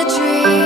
a dream.